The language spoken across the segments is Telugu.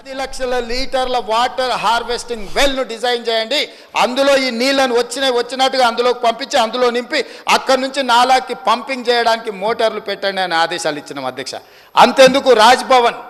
పది లక్షల లీటర్ల వాటర్ హార్వెస్టింగ్ వెల్ను డిజైన్ చేయండి. అందులో ఈ నీళ్ళను వచ్చినవి వచ్చినట్టుగా అందులోకి పంపించి అందులో నింపి అక్కడి నుంచి నాలాకి పంపింగ్ చేయడానికి మోటార్లు పెట్టండి అని ఆదేశాలు ఇచ్చినాం అధ్యక్ష. అంతెందుకు రాజ్భవన్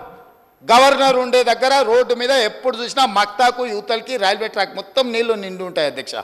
గవర్నర్ ఉండే దగ్గర రోడ్డు మీద ఎప్పుడు చూసినా మక్తాకు యూతలకి రైల్వే ట్రాక్ మొత్తం నీళ్ళు నిండి ఉంటాయి అధ్యక్ష.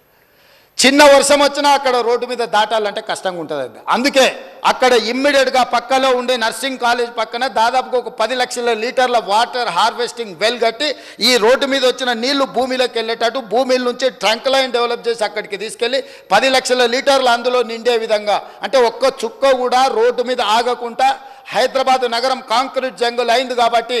చిన్న వర్షం వచ్చినా అక్కడ రోడ్డు మీద దాటాలంటే కష్టంగా ఉంటుంది అది అందుకే అక్కడ ఇమ్మీడియట్గా పక్కలో ఉండే నర్సింగ్ కాలేజ్ పక్కన దాదాపుగా ఒక పది లక్షల లీటర్ల వాటర్ హార్వెస్టింగ్ వెల్ కట్టి ఈ రోడ్డు మీద వచ్చిన నీళ్ళు భూమిలోకి వెళ్ళేటట్టు భూమిల నుంచి ట్రంక్ లైన్ డెవలప్ చేసి అక్కడికి తీసుకెళ్ళి పది లక్షల లీటర్లు అందులో నిండే విధంగా అంటే ఒక్క చుక్క కూడా రోడ్డు మీద ఆగకుండా హైదరాబాద్ నగరం కాంక్రీట్ జంగుల్ అయింది కాబట్టి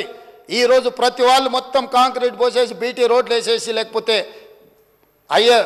ఈరోజు ప్రతి వాళ్ళు మొత్తం కాంక్రీట్ పోసేసి బీటీ రోడ్లు వేసేసి లేకపోతే అయ్యే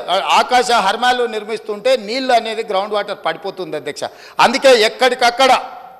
ఆకాశ హర్మాలు నిర్మిస్తుంటే నీళ్ళు అనేది గ్రౌండ్ వాటర్ పడిపోతుంది అధ్యక్ష. అందుకే ఎక్కడికక్కడ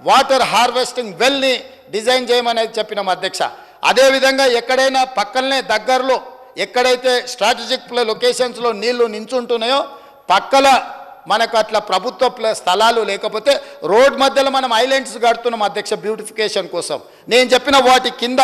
వాటర్ హార్వెస్టింగ్ వెల్ని డిజైన్ చేయమనేది చెప్పినాం అధ్యక్ష. అదేవిధంగా ఎక్కడైనా పక్కనే దగ్గరలో ఎక్కడైతే స్ట్రాటజిక్ లొకేషన్స్లో నీళ్ళు నించుంటున్నాయో పక్కల మనకు అట్లా ప్రభుత్వ స్థలాలు లేకపోతే రోడ్ మధ్యలో మనం ఐలాండ్స్ కడుతున్నాం అధ్యక్ష బ్యూటిఫికేషన్ కోసం. నేను చెప్పిన వాటి కింద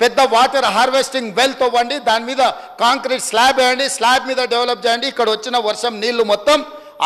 పెద్ద వాటర్ హార్వెస్టింగ్ వెల్ తవ్వండి దాని మీద కాంక్రీట్ స్లాబ్ వేయండి స్లాబ్ మీద డెవలప్ చేయండి. ఇక్కడ వచ్చిన వర్షం నీళ్ళు మొత్తం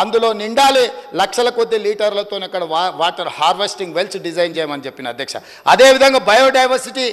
అందులో నిండాలి. లక్షల కొద్ది లీటర్లతో అక్కడ వాటర్ హార్వెస్టింగ్ వెల్స్ డిజైన్ చేయమని చెప్పిన అధ్యక్ష. అదేవిధంగా బయోడైవర్సిటీ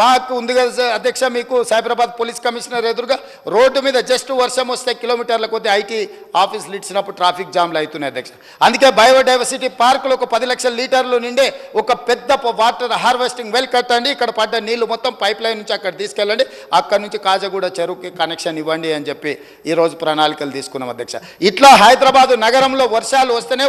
పార్క్ ఉంది కదా సార్. అధ్యక్ష మీకు సైబరాబాద్ పోలీస్ కమిషనర్ ఎదురుగా రోడ్డు మీద జస్ట్ వర్షం వస్తే కిలోమీటర్ల కొద్ది ఐటీ ఆఫీసులు ఇచ్చినప్పుడు ట్రాఫిక్ జామ్లు అవుతున్నాయి అధ్యక్ష. అందుకే బయోడైవర్సిటీ పార్కులో ఒక పది లక్షల లీటర్లు నిండే ఒక పెద్ద వాటర్ హార్వెస్టింగ్ వెల్ కట్టండి. ఇక్కడ పడ్డ నీళ్ళు మొత్తం పైప్ లైన్ నుంచి అక్కడ తీసుకెళ్ళండి. అక్కడ నుంచి కాజగూడ చెరువుకి కనెక్షన్ ఇవ్వండి అని చెప్పి ఈరోజు ప్రణాళికలు తీసుకున్నాం అధ్యక్ష. ఇట్లా హైదరాబాద్ నగరంలో వర్షాలు వస్తేనే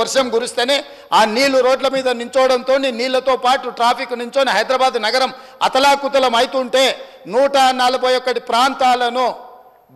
వర్షం కురిస్తేనే ఆ నీళ్ళు రోడ్ల మీద నించోవడంతో నీళ్ళతో పాటు ట్రాఫిక్ నించొని హైదరాబాద్ నగరం అతలాకుతలం అవుతుంటే నూట నలభై ఒకటి ప్రాంతాలను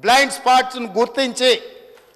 బ్లైండ్ స్పాట్స్ను గుర్తించి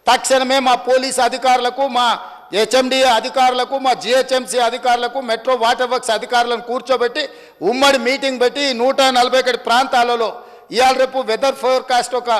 తక్షణమే మా పోలీస్ అధికారులకు మా హెచ్ఎండిఏ అధికారులకు మా జిహెచ్ఎంసీ అధికారులకు మెట్రో వాటర్ వర్క్స్ అధికారులను కూర్చోబెట్టి ఉమ్మడి మీటింగ్ పెట్టి నూట నలభై ఒకటి ప్రాంతాలలో ఇవాళ రేపు వెదర్ ఫోర్కాస్ట్ ఒక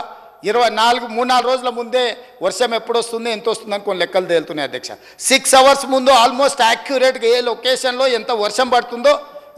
ఇరవై నాలుగు మూడు నాలుగు రోజుల ముందే వర్షం ఎప్పుడు వస్తుంది ఎంత వస్తుందని కొన్ని లెక్కలు తేలుతున్నాయి అధ్యక్ష. సిక్స్ అవర్స్ ముందు ఆల్మోస్ట్ యాక్యురేట్గా ఏ లొకేషన్లో ఎంత వర్షం పడుతుందో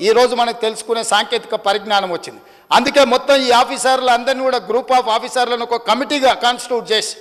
ఈ రోజు మనకు తెలుసుకునే సాంకేతిక పరిజ్ఞానం వచ్చింది. అందుకే మొత్తం ఈ ఆఫీసర్లు అందరినీ కూడా గ్రూప్ ఆఫ్ ఆఫీసర్లను ఒక కమిటీగా కాన్స్టిట్యూట్ చేసి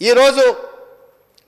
ఈరోజు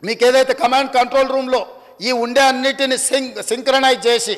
మీకు ఏదైతే కమాండ్ కంట్రోల్ రూమ్లో ఈ ఉండే అన్నిటిని సింక్ సింక్రనైజ్ చేసి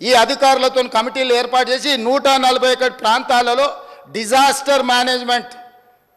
ఈ అధికారులతో కమిటీలు ఏర్పాటు చేసి నూట నలభై ఒకటి ప్రాంతాలలో disaster management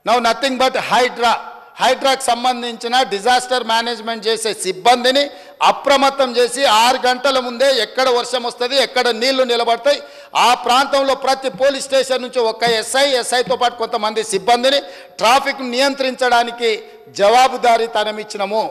now nothing but Hydraa హైడ్రాకి సంబంధించిన డిజాస్టర్ మేనేజ్మెంట్ చేసే సిబ్బందిని అప్రమత్తం చేసి ఆరు గంటల ముందే ఎక్కడ వర్షం వస్తుంది ఎక్కడ నీళ్ళు నిలబడతాయి ఆ ప్రాంతంలో ప్రతి పోలీస్ స్టేషన్ నుంచి ఒక ఎస్ఐ ఎస్ఐతో పాటు కొంతమంది సిబ్బందిని ట్రాఫిక్ నియంత్రించడానికి జవాబుదారీతనం ఇచ్చినము.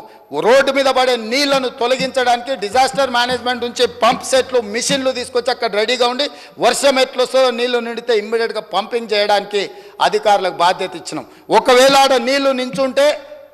రోడ్డు మీద పడే నీళ్ళను తొలగించడానికి డిజాస్టర్ మేనేజ్మెంట్ నుంచి పంప్ సెట్లు మిషన్లు తీసుకొచ్చి అక్కడ రెడీగా ఉండి వర్షం ఎట్లొస్తుందో నీళ్ళు నిండితే ఇమ్మీడియట్గా పంపింగ్ చేయడానికి అధికారులకు బాధ్యత ఇచ్చినాం. ఒకవేళ ఆడ నీళ్ళు నించుంటే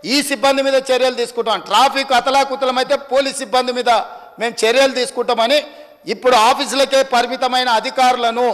ఈ సిబ్బంది మీద చర్యలు తీసుకుంటాం. ట్రాఫిక్ అతలాకుతలమైతే పోలీస్ సిబ్బంది మీద మేము చర్యలు తీసుకుంటామని ఇప్పుడు ఆఫీసులకే పరిమితమైన అధికారులను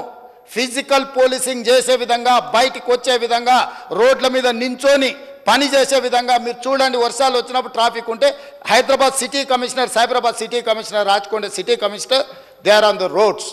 ఫిజికల్ పోలీసింగ్ చేసే విధంగా బయటికి వచ్చే విధంగా రోడ్ల మీద నించొని పని చేసే విధంగా మీరు చూడండి వర్షాలు వచ్చినప్పుడు ట్రాఫిక్ ఉంటే Hyderabad city commissioner Cyberabad city commissioner Rachakonda city commissioner they are on the roads.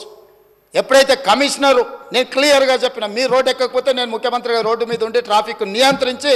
ఎప్పుడైతే కమిషనరు నేను క్లియర్గా చెప్పిన మీ రోడ్ ఎక్కకపోతే నేను ముఖ్యమంత్రిగా రోడ్డు మీద ఉండి ట్రాఫిక్ నియంత్రించి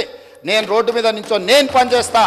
నేను రోడ్డు మీద నించో నేను పనిచేస్తా.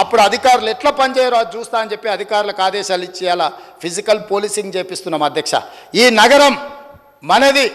అప్పుడు అధికారులు ఎట్లా పనిచేయరో అది చూస్తా అని చెప్పి అధికారులకు ఆదేశాలు ఇచ్చి అలా ఫిజికల్ పోలీసింగ్ చేపిస్తున్నాం అధ్యక్ష. ఈ నగరం మనది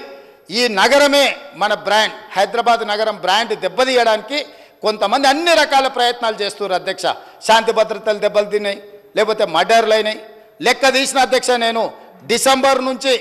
ఈ నగరమే మన బ్రాండ్ హైదరాబాద్ నగరం బ్రాండ్ దెబ్బతీయడానికి కొంతమంది అన్ని రకాల ప్రయత్నాలు చేస్తున్నారు అధ్యక్ష. శాంతి భద్రతలు దెబ్బలు తిన్నాయి లేకపోతే మర్డర్లు అయినాయి. లెక్క తీసిన అధ్యక్ష నేను డిసెంబర్ నుంచి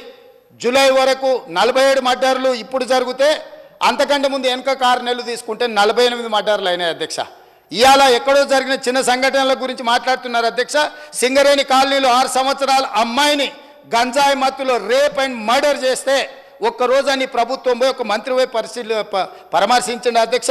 జూలై వరకు నలభై ఏడు మర్డర్లు ఇప్పుడు జరిగితే అంతకంటే ముందు వెనక కారు నెలలు తీసుకుంటే నలభై ఎనిమిది మర్డర్లు అయినాయి అధ్యక్ష. ఇవాళ ఎక్కడో జరిగిన చిన్న సంఘటనల గురించి మాట్లాడుతున్నారు అధ్యక్ష. సింగరేణి కాలనీలో ఆరు సంవత్సరాల అమ్మాయిని గంజాయి మత్తులో రేప్ అండ్ మర్డర్ చేస్తే ఒక్కరోజు అని ప్రభుత్వం పోయి ఒక మంత్రి పోయి పరిశీలి పరామర్శించండి అధ్యక్ష.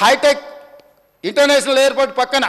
హైటెక్ ఇంటర్నేషనల్ ఎయిర్పోర్ట్ పక్కన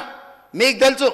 మీకు తెలుసు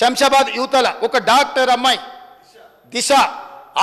శంషాబాద్ యువతల ఒక డాక్టర్ అమ్మాయి. దిశ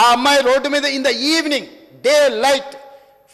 ఆ అమ్మాయి రోడ్డు మీద in the evening daylight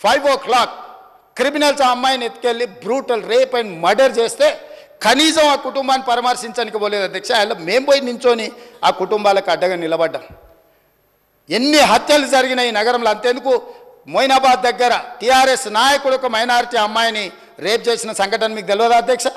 five o'clock criminals ఆ అమ్మాయిని ఎత్తుకెళ్ళి బ్రూటల్ రేప్ అండ్ మర్డర్ చేస్తే కనీసం ఆ కుటుంబాన్ని పరామర్శించడానికి పోలేదు అధ్యక్ష. అలా మేము పోయి నించొని ఆ కుటుంబాలకు అడ్డగా నిలబడ్డాం. ఎన్ని హత్యలు జరిగినాయి ఈ నగరంలో అంతేందుకు? మొయినాబాద్ దగ్గర టీఆర్ఎస్ నాయకుడు ఒక మైనారిటీ అమ్మాయిని రేప్ చేసిన సంఘటన మీకు తెలియదా అధ్యక్ష?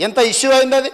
ఎంత ఇష్యూ అయింది అది?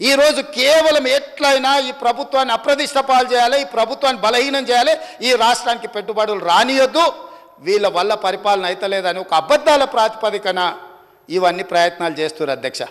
ఈరోజు కేవలం ఎట్లయినా ఈ ప్రభుత్వాన్ని అప్రదిష్ట పాలు చేయాలి ఈ ప్రభుత్వాన్ని బలహీనం చేయాలి ఈ రాష్ట్రానికి పెట్టుబడులు రానియొద్దు. వీళ్ళ వల్ల పరిపాలన అయితలేదని ఒక అబద్ధాల ప్రాతిపదికన ఇవన్నీ ప్రయత్నాలు చేస్తున్నారు అధ్యక్ష.